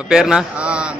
உங்கள் பேர்ண்ணா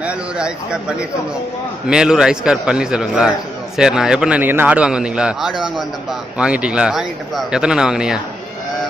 மேலூர் ஐஸ்கார் பன்னீர்செல்வம். மேலூர் ஐஸ்கார் பன்னீர்செல்வங்களா? சரிண்ணா. எப்படிண்ணா நீங்கள் என்ன ஆடு வாங்க வந்தீங்களா? ஆடு வாங்க வந்தேன்ப்பா வாங்கிட்டீங்களா? வாங்கிட்டப்பா எத்தனைண்ணா வாங்கினீங்க?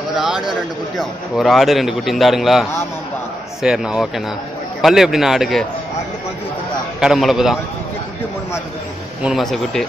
ஒரு ஆடு ரெண்டு குட்டியும். ஒரு ஆடு ரெண்டு குட்டி இந்த ஆடுங்களா? ஆமாம்ப்பா சரிண்ணா ஓகேண்ணா. பல்லு எப்படிண்ணா ஆடுக்கு? கடை முளப்பு தான். மூணு மாதம் குட்டி.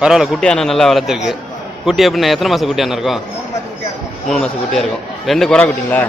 பரவாயில்ல குட்டி ஆனால் நல்லா வளர்த்துருக்கு. குட்டி எப்படிண்ணா எத்தனை மாதம் குட்டி அண்ணா இருக்கும்? மூணு மாதம் குட்டியாக இருக்கும். ரெண்டு குறா குட்டிங்களா?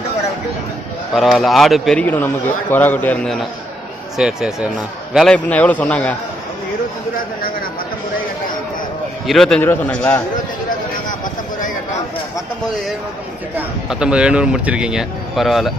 பரவாயில்ல. ஆடு பெருகிடும் நமக்கு. குறை குட்டியாக இருந்ததுண்ணா சரி சரி சரிண்ணா. விலை எப்படிண்ணா? எவ்வளோ சொன்னாங்க? இருபத்தஞ்சு ரூபா சொன்னாங்களா? இருபத்தஞ்சு பத்தொம்பது எழுநூறு முடிச்சிருக்கீங்க. பரவாயில்ல.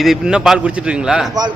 இது இன்னும் பால் குடிச்சிட்டு இருக்கீங்களா பால்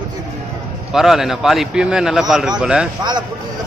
பரவாயில்ல என்ன பால் இப்பயுமே நல்ல பால் இருக்கு போல.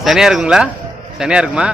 சனியாக இருக்குங்களா? சனியாக இருக்குமா?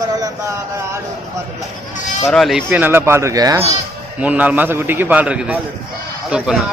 பரவாயில்ல பரவாயில்ல இப்பயும் நல்ல பால் இருக்கு. மூணு நாலு மாதம் குட்டிக்கு பால் இருக்குது. சூப்பர்ண்ணா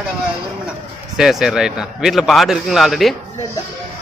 சரி சரி ரைட்ண்ணா வீட்டில் இப்போ ஆடு இருக்குங்களா ஆல்ரெடி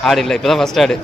ஆடு இல்லை இப்போ தான் ஃபஸ்ட் ஆடு.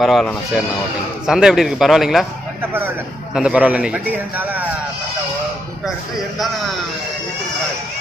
பரவாயில்லண்ணா சரிண்ணா ஓகேண்ணா சந்தை எப்படி இருக்குது பரவாயில்லைங்களா? சந்தை பரவாயில்ல. இன்னைக்கு.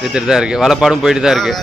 வித்துட்டு தான் இருக்குது வளப்பாடும் போயிட்டு தான் இருக்குது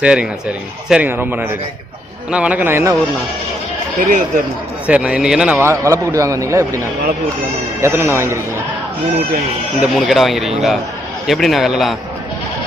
சரிங்கண்ணா சரிங்க சரிங்கண்ணா ரொம்ப நன்றிண்ணா அண்ணா வணக்கண்ணா என்ன ஊர்ண்ணா? பெரிய தரணும் சரிண்ணா இன்னைக்கு என்னண்ணா வா வளர்ப்பு குட்டி வாங்க வந்தீங்களா? எப்படிண்ணா? வீட்டு தான் எத்தனைண்ணா வாங்கியிருக்கீங்க? மூணு வீட்டு வாங்கிக்கணும் இந்த மூணு கடை வாங்கியிருக்கீங்களா? எப்படிண்ணா வெள்ளலாம்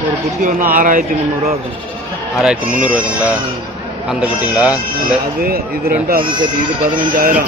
ஒரு குட்டி வந்து ஆறாயிரத்தி முந்நூறுரூவா இருக்கும் ஆறாயிரத்தி முந்நூறு வருதுங்களா? அந்த குட்டிங்களா? இல்லை அது இது ரெண்டும் அது சரி இது பதினஞ்சாயிரம்.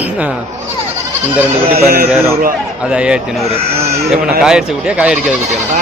இந்த ரெண்டு குட்டி பதினஞ்சாயிரம். அது ஐயாயிரத்தி நூறு. எப்படிண்ணா? காய் அடிச்ச குட்டியா காய் அடிக்காத குட்டியாண்ணா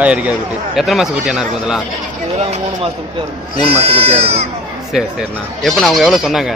காய் அடிக்காது குட்டி. எத்தனை மாதம் குட்டியாண்ணா இருக்கும் இதெல்லாம்? இதெல்லாம் மூணு மாதம் குட்டியாக இருக்கும். மூணு மாதம் குட்டியாக இருக்கும். சரி சரிண்ணா. எப்படிண்ணா அவங்க எவ்வளோ சொன்னாங்க?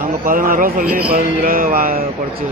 அவங்க பதினாறுரூவா சொல்லி பதினஞ்சு ரூபா குறைச்சி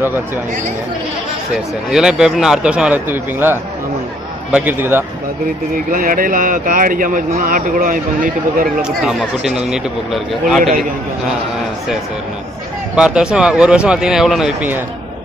ரூபா குறைச்சி வாங்கிருக்கீங்க சரி சரி. இதெல்லாம் இப்போ எப்படிண்ணா அடுத்த வருஷம் வளர்த்து விற்பீங்களா பக்கெட்டுக்கு தான். பக்ரீத்துக்கு வைக்கலாம் இடையில காய் அடிக்காமல் வச்சுருந்தோம் ஆட்டு கூட வாங்கிப்பாங்க நீட்டு பக்கம் இருக்குல்ல ஆமாம் குட்டி. நல்ல நீட்டு போக்கில் இருக்குது வாங்கிக்கலாம். ஆ ஆ சரி சரிண்ணா. இப்போ அடுத்த வருஷம் ஒரு வருஷம் பார்த்தீங்கன்னா எவ்வளோண்ணா விற்பீங்க?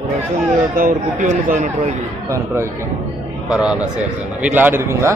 ஒரு வருஷம் ஒரு குட்டி வந்து பதினெட்டு ரூபாய்க்கு. பதினெட்டு ரூபா விற்கும் பரவாயில்ல சரி சரிண்ணா. வீட்டில் ஆடு இருக்குங்களா?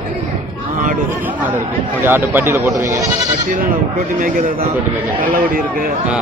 ஆடு. இருக்கு. ஆடு இருக்குது கொஞ்சம் ஆட்டு பட்டியில் போட்டுருவீங்க. கட்டிலாம் நம்ம கொட்டி மேய்க்கிறது தான். கொட்டி மேய்க்கிறது. கள்ளவடி இருக்கு. ஆ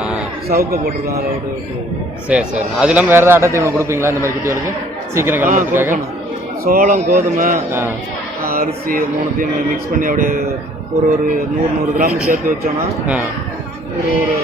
சவுக்க போட்டிருக்கோம் அதை விட்டு விட்டு. சரி சரிண்ணா அது இல்லாமல் வேறு ஏதாவது அட்டை தீவனம் கொடுப்பீங்களா இந்த மாதிரி குட்டிகளுக்கு? சீக்கிரம் கிளம்புறதுக்காக. சோளம் கோதுமை அரிசி மூணுத்தையும் மிக்ஸ் பண்ணி அப்படியே ஒரு ஒரு நூறு நூறு கிராம் சேர்த்து வச்சோன்னா ஒரு ஒரு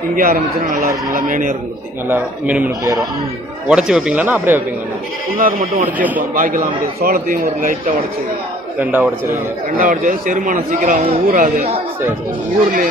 திங்க ஆரம்பிச்சுன்னா நல்லா இருக்கும். நல்லா மேனியாக இருக்கும் நல்லா மினுமினுப்பு ஏறும். உடச்சி வைப்பீங்களாண்ணா? அப்படியே வைப்பீங்களா புண்ணாக்கு மட்டும் உடச்சி வைப்போம். பாக்கிலாம் அப்படியே சோளத்தையும் ஒரு லைட்டாக உடச்சி ரெண்டா உடச்சிருவீங்க ரெண்டாக உடச்சது செரிமானம் சீக்கிரம் ஆகும் ஊறாது. சரி. ஊரில்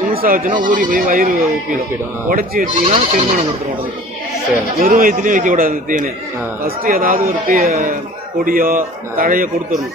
முழுசாக வச்சுன்னா ஊறி போய் வயிறு உப்பிடும் உடச்சி வச்சிங்கன்னா செரிமானம் கொடுத்துரும் உடம்பு சரி. வெறும் வயிற்றுலையும் வைக்கக்கூடாது இந்த தீனி. ஃபஸ்ட்டு ஏதாவது ஒரு தீ கொடியோ தழையோ கொடுத்துடணும்.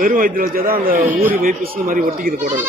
வெறும் வயிற்றுல வச்சா தான் அந்த ஊறி போய் பிசுறு மாதிரி ஒட்டிக்குது குடல்.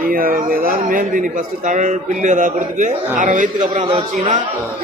நீங்கள் ஏதாவது மேந்தீனி ஃபஸ்ட்டு தழல் பில்லு ஏதாவது கொடுத்துட்டு அரை வயிற்றுக்கு அப்புறம் அதை வச்சீங்கன்னா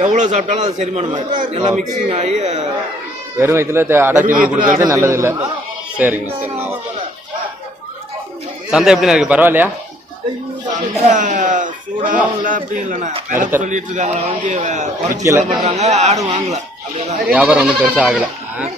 எவ்வளோ சாப்பிட்டாலும் அது செரிமானம் ஆகிடும் எல்லாம் மிக்சிங் ஆகி வெறும் வயிற்றுல அடை தீவனம் கொடுக்கறது நல்லது இல்லை. சரிங்க சரிண்ணா சந்தை எப்படிண்ணா இருக்கு? பரவாயில்லையா? வியாபாரம் ஒன்றும் பெருசாக ஆகலை. ஆ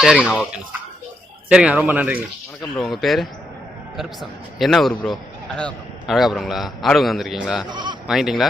சரிங்கண்ணா ஓகேண்ணா சரிங்கண்ணா ரொம்ப நன்றிங்கண்ணா வணக்கம் ப்ரோ உங்கள் பேர்? கருப்புசாமி. என்ன ஊர் ப்ரோ அழகாப்புறம் அழகாபுரங்களா? ஆடுங்க வந்திருக்கீங்களா? வாங்கிட்டீங்களா?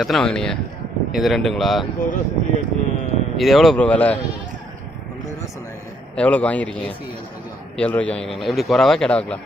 எத்தனை வாங்கினீங்க? இது ரெண்டுங்களா? இது எவ்வளோ ப்ரோ விலை? எவ்வளோக்கு வாங்கியிருக்கீங்க? ஏழு ரூபாய்க்கு வாங்கிக்கிறீங்களா எப்படி குறாவா கிடாவாங்களா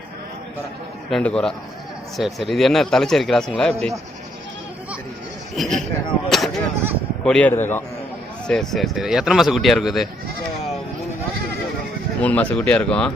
ரெண்டு குறா. சரி சரி. இது என்ன தலைச்சேரி கிராஸுங்களா எப்படி? கொடியாடு ரகம் சரி சரி சரி. எத்தனை மாதம் குட்டியாக இருக்குது மூணு மாதம் குட்டியாக இருக்கும்.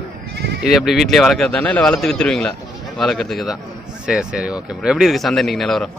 இது எப்படி வீட்லேயே வளர்க்குறது தானே இல்லை வளர்த்து விற்றுருவீங்களா வளர்க்குறதுக்கு தான். சரி சரி. ஓகே ப்ரோ எப்படி இருக்குது சந்தை இன்றைக்கி நிலவரம்?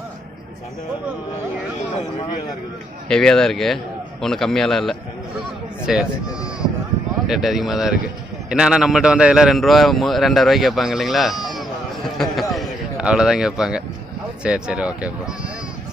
ஹெவியாக தான் இருக்குது ஒன்றும் கம்மியாலாம் இல்லை. சரி சரி. ரேட் அதிகமாக தான் இருக்குது என்ன ஆனால் நம்மள்ட்ட வந்தால் இதெல்லாம் ரெண்டு ரூபா மூ ரெண்டாயிரம் ரூபாய்க்கு கேட்பாங்க இல்லைங்களா? அவ்வளோதான் கேட்பாங்க. சரி சரி ஓகே ப்ரோ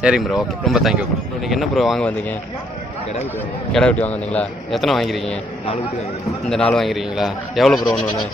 சரிங்க ப்ரோ ஓகே ரொம்ப தேங்க்யூ ப்ரோ இன்னைக்கு என்ன ப்ரோ வாங்க வந்தீங்க? கிடா வெட்டி வாங்க. வந்தீங்களா? எத்தனை வாங்கியிருக்கீங்க? நாலு இந்த நாலு வாங்கியிருக்கீங்களா? எவ்வளோ ப்ரோ ஒன்று ஒன்று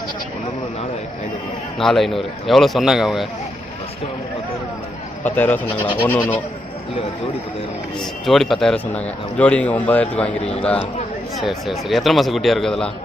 நாலு ஐநூறு நாலு ஐநூறு. எவ்வளோ சொன்னாங்க அவங்க? வந்து பத்தாயிரம் பத்தாயிரரூவா சொன்னாங்களா? ஒன்று ஒன்று இல்லை ஜோடி பத்தாயிரம் ஜோடி பத்தாயிரம் சொன்னாங்க. ஜோடி நீங்கள் ஒன்பதாயிரத்துக்கு வாங்கிருக்கீங்களா சரி சரி சரி. எத்தனை மாதம் குட்டியாக இருக்குது அதெல்லாம்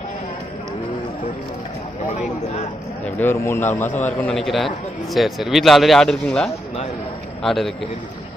எப்படியும் ஒரு மூணு நாலு மாதம் இருக்கும்னு நினைக்கிறேன். சரி சரி. வீட்டில் ஆல்ரெடி ஆடு இருக்குங்களா? ஆடு இருக்கு.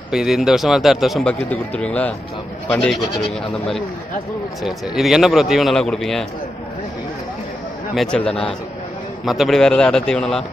இப்போ இது இந்த வருஷம் வளர்த்து அடுத்த வருஷம் பக்கத்து கொடுத்துருவீங்களா? பண்டிகை கொடுத்துருவீங்க அந்த மாதிரி. சரி சரி. இதுக்கு என்ன ப்ரோ தீவனம் எல்லாம் கொடுப்பீங்க? மேய்ச்சல் தானே? மற்றபடி வேறு ஏதாவது அடை தீவனம்லாம்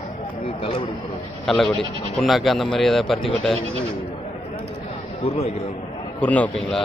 கள்ளக்குடி. புண்ணாக்கு அந்த மாதிரி ஏதாவது பருத்தி கொட்டை? குருணை வைக்கிறோம். குருணை வைப்பீங்களா?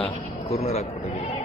குருணை ராக் போட்டு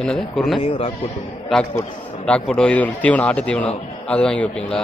என்னது? குருணை? குருணையும் ராக் போட்டு ராக் போட் ராக் போட்டோ இது ஒரு தீவனம் ஆட்டு தீவனம் அது வாங்கி வைப்பீங்களா?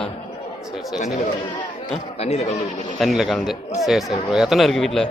சரி சரி தண்ணியில் கலந்து ஆ? தண்ணியில் கலந்து தண்ணியில் கலந்து. சரி சரி ப்ரோ எத்தனை இருக்குது வீட்டில்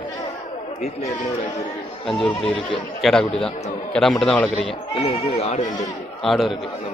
வீட்டில் ஏற்கனவே ஒரு அஞ்சு இருக்குது அஞ்சு உருப்படி இருக்குது கெடா குட்டி தான். கெடா மட்டும் தான் வளர்க்குறீங்க? இன்னும் இது ஆடு ரெண்டு இருக்குது ஆடும் இருக்குது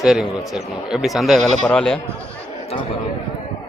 சரிங்க ப்ரோ சரி ப்ரோ எப்படி சந்தை விலை பரவாயில்லையா? ஆ பரவாயில்ல.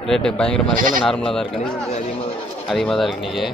ரேட்டு பயங்கரமாக இருக்கா இல்லை நார்மலாக தான் இருக்கா? இது வந்து அதிகமாக அதிகமாக தான் இருக்கு இன்னைக்கு.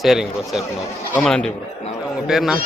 சரிங்க ப்ரோ சரி ப்ரோ ரொம்ப நன்றி ப்ரோ உங்கள் பேர்ண்ணா?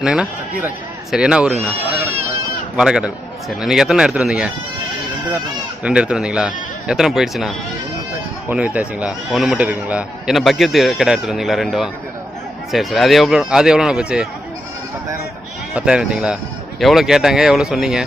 என்னங்கண்ணா? சரி என்ன ஊருங்கண்ணா? வடகடல் சரிண்ணா நீங்கள் எத்தனை எடுத்துகிட்டு வந்தீங்க? ரெண்டு எடுத்துகிட்டு வந்தீங்களா? எத்தனை போயிடுச்சுண்ணா? ஒன்று வித்தாச்சுங்களா? ஒன்று மட்டும் இருக்குங்களா? என்ன பக்கெட் கடை எடுத்துகிட்டு வந்தீங்களா ரெண்டும்? சரி சரி. அது எவ்வளோ அது எவ்வளோண்ணா போச்சு? பத்தாயிரம் விற்றீங்களா எவ்வளோ கேட்டாங்க? எவ்வளோ சொன்னீங்க?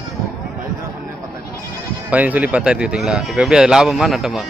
பதினஞ்சு சொல்லி பத்தாயிரத்தி விற்றீங்களா இப்போ எப்படி அது லாபமா நட்டமா?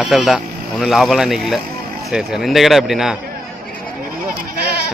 அசல் தான். ஒன்றும் லாபம்லாம் இன்னைக்கு இல்லை. சரி சரி. இந்த கடை எப்படிண்ணா?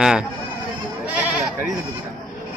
ஆ. சரி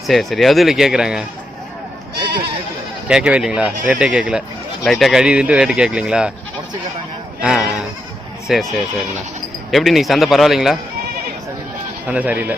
சரி. சரி எதில் கேட்குறாங்க கேட்கவே இல்லைங்களா? ரேட்டே கேட்கல. லைட்டாக கழியுதுன்ட்டு ரேட்டு கேட்கலீங்களா? ஆ ஆ. சரி சரி சரிண்ணா. எப்படி நீங்கள் சந்தை பரவாயில்லைங்களா? சந்தை சரியில்லை.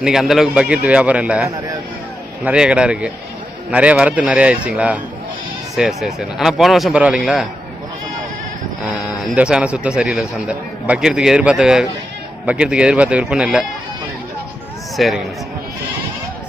இன்றைக்கி அந்தளவுக்கு பக்கீர்த்து வியாபாரம் இல்லை. நிறைய கடை இருக்குது நிறைய வரத்து நிறைய ஆயிடுச்சிங்களா? சரி சரி சரிண்ணா. ஆனால் போன வருஷம் பரவாயில்லைங்களா? இந்த வருஷம் ஆனால் சுத்தம் சரியில்லை சந்தை. பக்கீரத்துக்கு எதிர்பார்த்த பக்கீரத்துக்கு எதிர்பார்த்த விற்பனை இல்லை. சரிங்கண்ணா.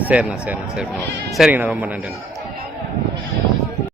சரிண்ணா சரிண்ணா சரிண்ணா. சரிங்கண்ணா ரொம்ப நன்றிண்ணா.